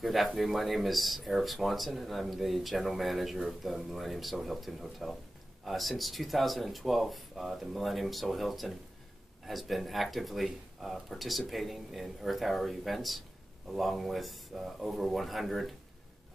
Good afternoon. My name is Eric Swanson, and I'm the general manager of the Millennium Seoul Hilton Hotel. Uh, since 2012, uh, the Millennium Seoul Hilton has been actively uh, participating in Earth Hour events, along with uh, over 100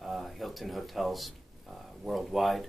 uh, Hilton hotels uh, worldwide.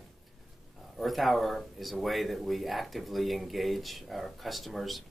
Earth Hour is a way that we actively engage our customers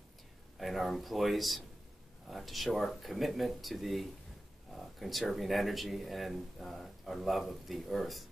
and our employees to show our commitment to the conserving energy and uh, our love of the earth.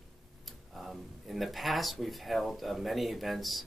Um, in the past, we've held uh, many events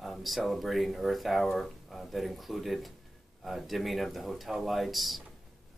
um, celebrating Earth Hour uh, that included uh, dimming of the hotel lights,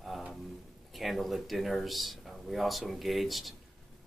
um, candlelit dinners. Uh, we also engaged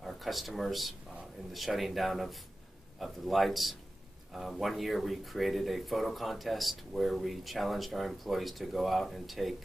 our customers uh, in the shutting down of, of the lights. one year, we created a photo contest where we challenged our employees to go out and take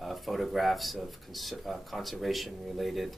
uh, photographs of cons uh, conservation-related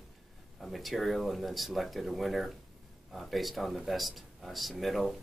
uh, material and then selected a winner uh, based on the best uh, submittal.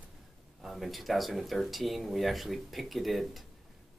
Um, in 2013, we actually picketed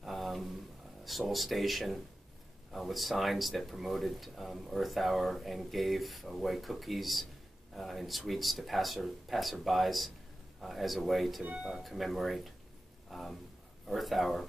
um, Seoul Station with signs that promoted um, Earth Hour and gave away cookies and sweets to passer passerbys as a way to commemorate um, Earth Hour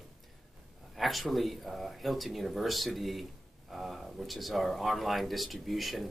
actually, uh, Hilton University, uh, which is our online distribution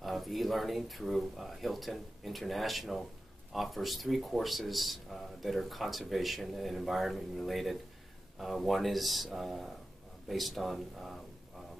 of e-learning through uh, Hilton International, offers three courses uh, that are conservation and environment related. Uh, one is uh, based on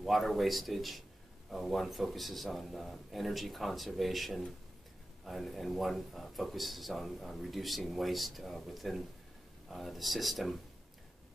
water wastage. one focuses on energy conservation, and, and one focuses on reducing waste within the system.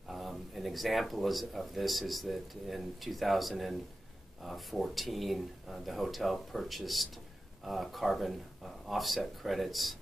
Um, an example is, of this is that in 2014, uh, the hotel purchased uh, carbon uh, offset credits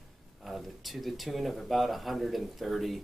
uh, the, to the tune of about 130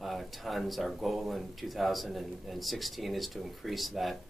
uh, tons. Our goal in 2016 is to increase that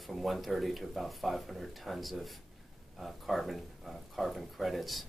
from 130 to about 500 tons of carbon carbon credits.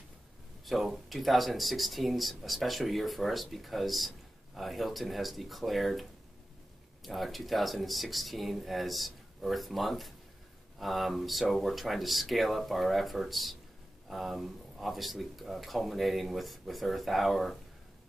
So 2016 is a special year for us because Hilton has declared uh, 2016 as Earth Month. Um, so we're trying to scale up our efforts, um, obviously uh, culminating with, with Earth Hour.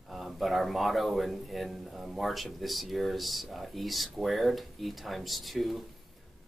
Um, but our motto in, in uh, March of this year is uh, E squared, E times 2.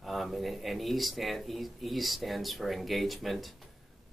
Um, and, and e, stand, e, e, stands for engagement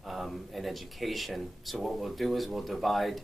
um, and education. So what we'll do is we'll divide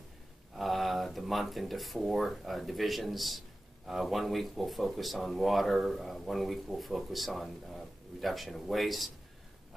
uh, the month into four divisions. Uh, one week we'll focus on water, uh, one week we'll focus on uh, reduction of waste,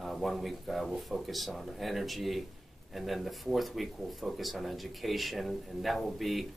uh, one week uh, we'll focus on energy, and then the fourth week we'll focus on education, and that will be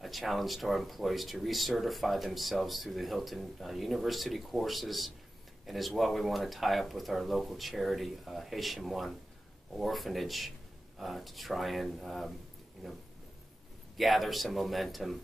a challenge to our employees to recertify themselves through the Hilton uh, University courses, and as well we want to tie up with our local charity, Haitian One Orphanage, to try and um, you know gather some momentum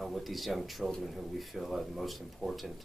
uh, with these young children who we feel are the most important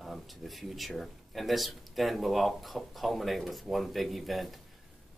um, to the future. And this then will all culminate with one big event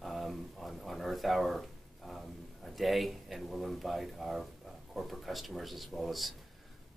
um, on, on Earth Hour um, a day, and we'll invite our uh, corporate customers as well as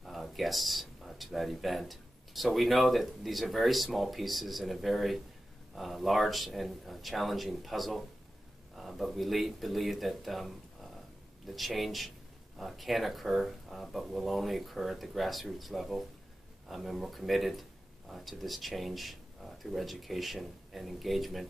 uh, guests uh, to that event. So we know that these are very small pieces in a very uh, large and uh, challenging puzzle, but we believe that um, the change uh, can occur, uh, but will only occur at the grassroots level. Um, and we're committed uh, to this change uh, through education and engagement.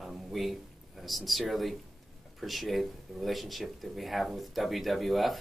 Um, we uh, sincerely appreciate the relationship that we have with WWF,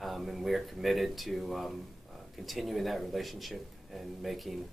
um, and we are committed to um, uh, continuing that relationship and making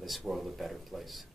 this world a better place.